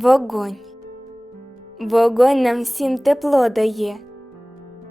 Вогонь. Вогонь нам всім тепло дає,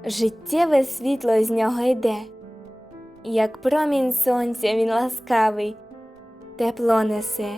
життєве світло з нього йде, як промінь сонця він ласкавий, тепло несе,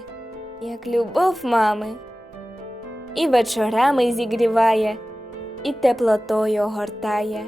як любов мами, і вечорами зігріває, і теплотою огортає.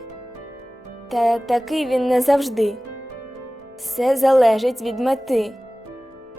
Та такий він не завжди, все залежить від мети.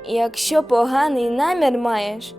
Якщо поганий намір маєш,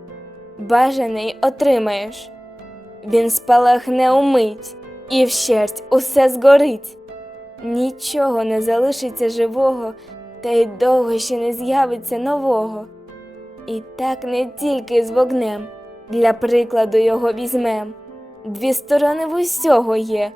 бажаний отримаєш. Він спалахне умить, і вщерть усе згорить. Нічого не залишиться живого, та й довго ще не з'явиться нового. І так не тільки з вогнем, для прикладу його візьмем. Дві сторони в усього є,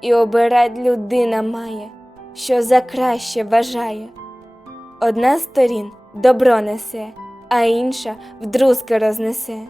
і обирать людина має, що за краще бажає. Одна сторін добро несе, а інша вдрузки рознесе.